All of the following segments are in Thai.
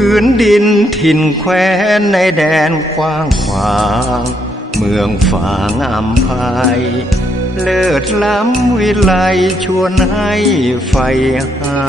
พื้นดินถิ่นแคว้นในแดนกว้างขวาง เมืองฝางอัมพายเลิศล้ำวิไลชวนให้ไฟหา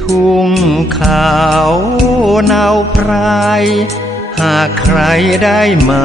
ทุ่งขาวเนาพราย หากใครได้มา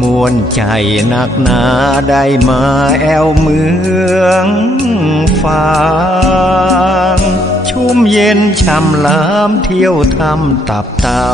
มวนใจหนักหนาได้มาแอวเมืองฟาง มเย็นช่ำล้ำเที่ยวทำตับเตา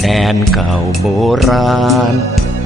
แดนเก่าโบราณ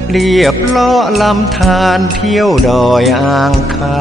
เรียบเลาะลำธารเที่ยวดอยอ่างคา